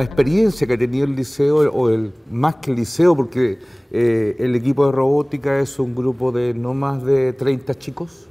la experiencia que ha tenido el liceo, o el más que el liceo, porque eh, el equipo de robótica es un grupo de no más de 30 chicos,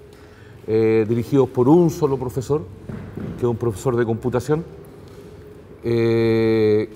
eh, dirigidos por un solo profesor, que es un profesor de computación. Eh,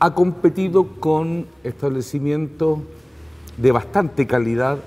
ha competido con establecimientos de bastante calidad,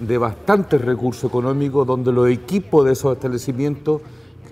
de bastante recurso económico, donde los equipos de esos establecimientos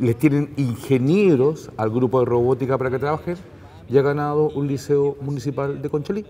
les tienen ingenieros al grupo de robótica para que trabajen y ha ganado un liceo municipal de Conchalí.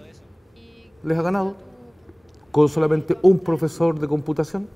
Les ha ganado con solamente un profesor de computación.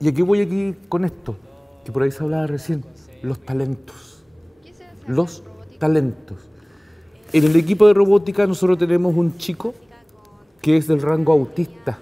Y aquí voy aquí con esto, que por ahí se hablaba recién, los talentos. Los talentos. En el equipo de robótica nosotros tenemos un chico que es del rango autista.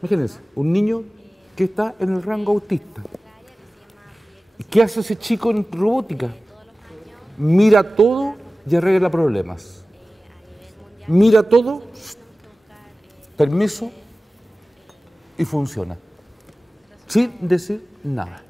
Imagínense, un niño está en el rango autista. ¿Y qué hace ese chico en robótica? Mira todo y arregla problemas. Mira todo, permiso, y funciona. Sin decir nada.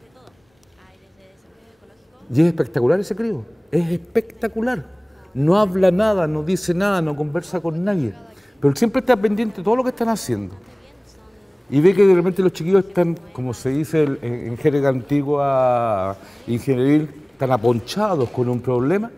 Y es espectacular ese crío, es espectacular. No habla nada, no dice nada, no conversa con nadie, pero siempre está pendiente de todo lo que están haciendo. Y ve que de repente los chiquillos están, como se dice en, jerga antigua ingenieril, están aponchados con un problema,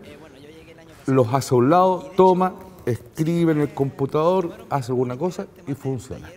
los hace a un lado, toma, escribe en el computador, hace alguna cosa y funciona.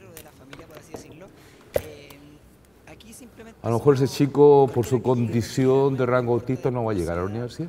A lo mejor ese chico, por su condición de rango autista, no va a llegar a la universidad.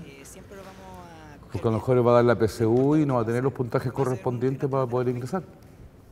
Porque a lo mejor le va a dar la PSU y no va a tener los puntajes correspondientes para poder ingresar.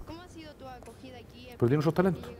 ¿Cómo ha sido tu acogida aquí? Pero tiene otros talentos.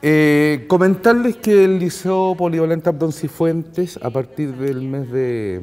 Eh, comentarles que el Liceo Polivalente Abdón Cifuentes, a partir del mes de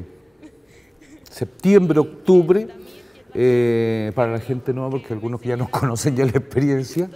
septiembre, octubre, eh, para la gente nueva, porque algunos que ya nos conocen ya la experiencia,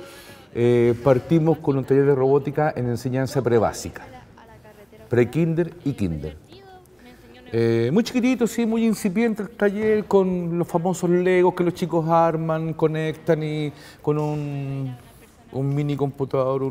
eh, partimos con un taller de robótica en enseñanza prebásica, pre-kinder y kinder. Eh, muy chiquitito, sí, muy incipiente el taller con los famosos legos que los chicos arman, conectan y con un, mini computador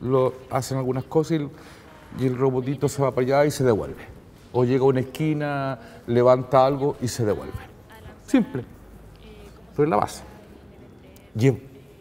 lo, hacen algunas cosas y y el robotito se va para allá y se devuelve. O llega a una esquina, levanta algo y se devuelve. Simple, pero es la base. Y es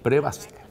pre-básica.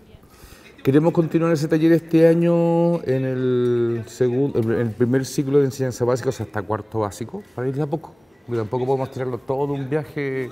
Queremos continuar ese taller este año en el, segundo, en el primer ciclo de enseñanza básica, o sea, hasta cuarto básico, para ir de a poco. Porque tampoco podemos tirarlo todo un viaje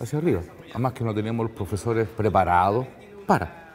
hacia arriba. Además que no tenemos los profesores preparados para.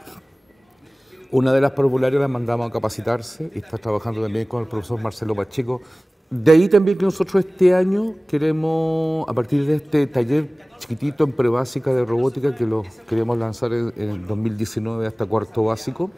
Una de las populares la mandamos a capacitarse y está trabajando también con el profesor Marcelo Pacheco de ahí también que nosotros este año queremos, a partir de este taller chiquitito en prebásica de robótica que lo queremos lanzar en, el 2019 hasta cuarto básico,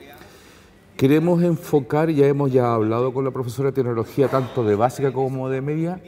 queremos enfocar, ya hemos ya hablado con la profesora de tecnología, tanto de básica como de media,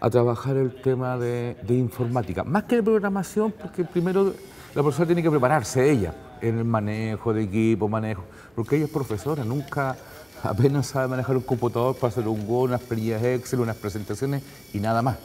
a trabajar el tema de, de informática. Más que de programación, porque primero la profesora tiene que prepararse ella en el manejo de equipo, manejo, porque ella es profesora, nunca apenas sabe manejar un computador para hacer un Word, unas planillas Excel, unas presentaciones y nada más.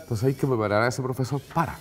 Entonces hay que preparar a ese profesor para,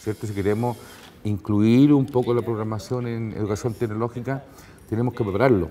¿cierto? Si queremos incluir un poco la programación en educación tecnológica, tenemos que prepararlo.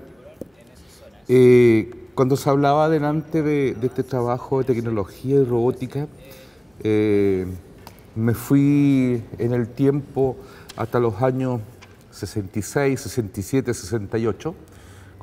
Eh, cuando se hablaba delante de, este trabajo de tecnología y robótica, eh, me fui en el tiempo hasta los años 66, 67, 68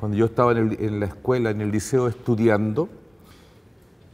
cuando yo estaba en, la escuela, en el liceo estudiando,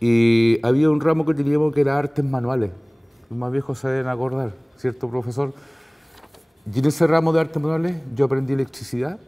y había un ramo que teníamos que era artes manuales. Los más viejos se deben acordar, ¿cierto, profesor? Y en ese ramo de artes manuales yo aprendí electricidad,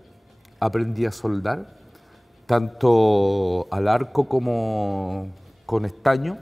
aprendí a soldar, tanto al arco como con estaño.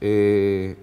Eh,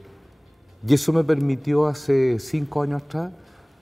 y eso me permitió hace cinco años atrás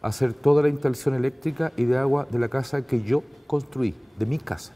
hacer toda la instalación eléctrica y de agua de la casa que yo construí, de mi casa,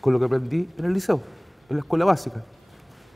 con lo que aprendí en el liceo, en la escuela básica,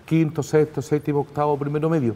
quinto, sexto, séptimo, octavo, primero medio.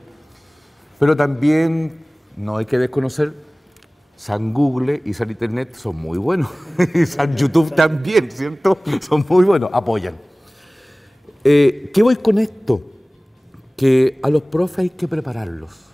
Pero también no hay que desconocer, San Google y San Internet son muy buenos, y San YouTube también, ¿cierto? Son muy buenos, apoyan. Eh, ¿Qué voy con esto? Que a los profes hay que prepararlos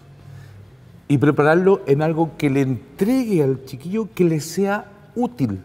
y prepararlo en algo que le entregue al chiquillo que le sea útil,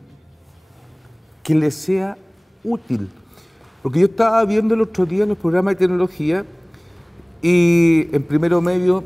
que le sea útil. Porque yo estaba viendo el otro día los programas de tecnología y en primero medio,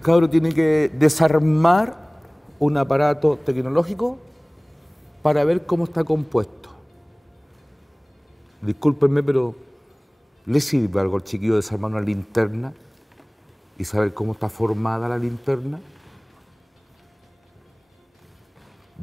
cabro tiene que desarmar un aparato tecnológico para ver cómo está compuesto. Discúlpenme, pero ¿le sirve algo al chiquillo desarmar una linterna y saber cómo está formada la linterna?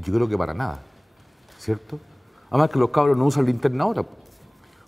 Yo creo que para nada, ¿cierto? Además que los cabros no usan linterna ahora,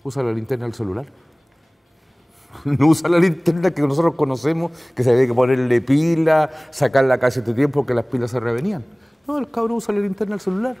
usan la linterna del celular. No usan la linterna que nosotros conocemos, que se había que ponerle pila, sacarla casi este tiempo porque las pilas se revenían. No, el cabrón usa la linterna del celular.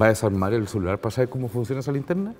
¿Va a desarmar el celular para saber cómo funciona esa linterna?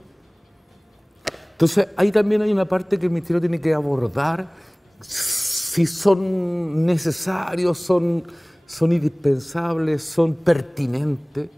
Entonces, ahí también hay una parte que el ministerio tiene que abordar si son necesarios, son, son indispensables, son pertinentes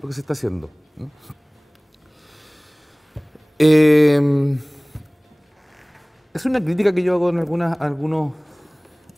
lo que se está haciendo. Eh, es una crítica que yo hago en algunas, algunos,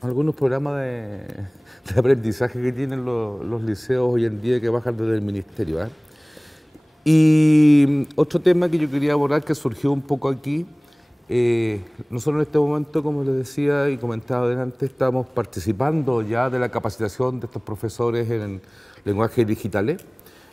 algunos programas de, aprendizaje que tienen los, liceos hoy en día que bajan desde el ministerio. ¿eh? Y otro tema que yo quería abordar que surgió un poco aquí, eh, nosotros en este momento, como les decía y comentaba adelante, estamos participando ya de la capacitación de estos profesores en lenguajes digitales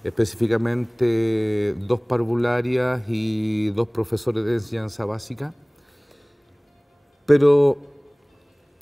específicamente dos parvularias y dos profesores de enseñanza básica. Pero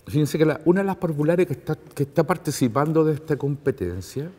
fíjense que una de las parvularias que está, que está participando de esta competencia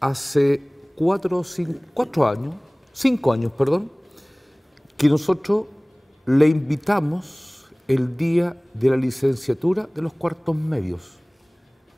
hace cuatro, cinco, cuatro años, cinco años, perdón, que nosotros le invitamos el día de la licenciatura de los cuartos medios,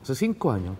hace cinco años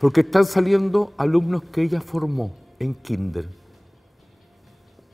porque están saliendo alumnos que ella formó en kinder.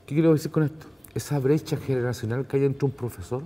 ¿Qué quiero decir con esto? Esa brecha generacional que hay entre un profesor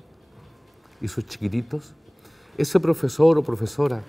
y sus chiquititos. Ese profesor o profesora,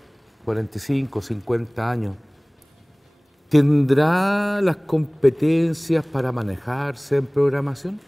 45, 50 años, ¿tendrá las competencias para manejarse en programación?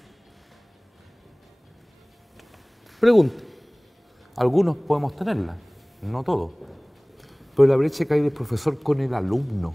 Pregunta. Algunos podemos tenerlas, no todos pero la brecha que hay del profesor con el alumno.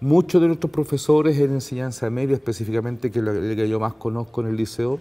Muchos de nuestros profesores en enseñanza media, específicamente que la que yo más conozco en el liceo,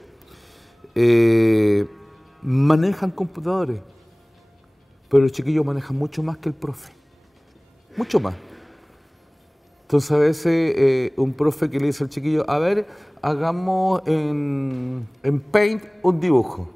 eh, manejan computadores, pero los chiquillos manejan mucho más que el profe, mucho más. Entonces a veces eh, un profe que le dice al chiquillo, a ver, hagamos en, Paint un dibujo.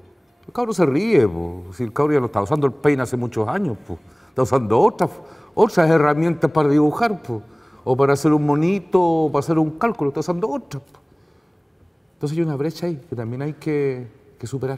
El cabro se ríe, si el cabro ya no está usando el Paint hace muchos años. pues está usando otras, otras herramientas para dibujar, o para hacer un monito, o para hacer un cálculo, está usando otras. Entonces hay una brecha ahí que también hay que, superar.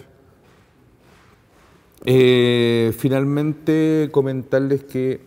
Eh, finalmente, comentarles que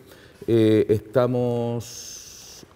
eh, estamos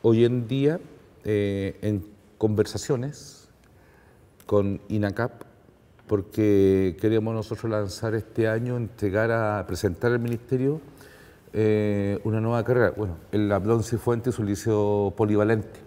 hoy en día eh, en conversaciones con INACAP porque queremos nosotros lanzar este año, entregar a presentar al Ministerio eh, una nueva carrera. Bueno, el Abdón Cifuentes es un liceo polivalente.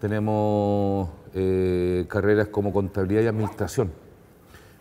Tenemos eh, carreras como contabilidad y administración,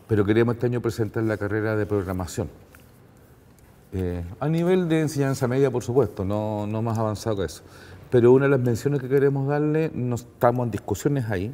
pero queremos este año presentar la carrera de programación. A nivel de enseñanza media, por supuesto, no, no, más avanzado que eso. Pero una de las menciones que queremos darle, no estamos en discusiones ahí,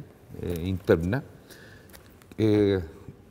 internas,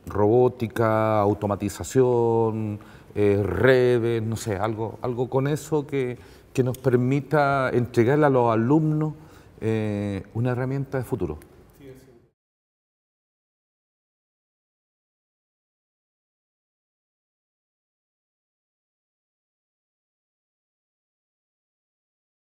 robótica, automatización, eh, redes, no sé, algo, algo con eso que, nos permita entregarle a los alumnos eh, una herramienta de futuro.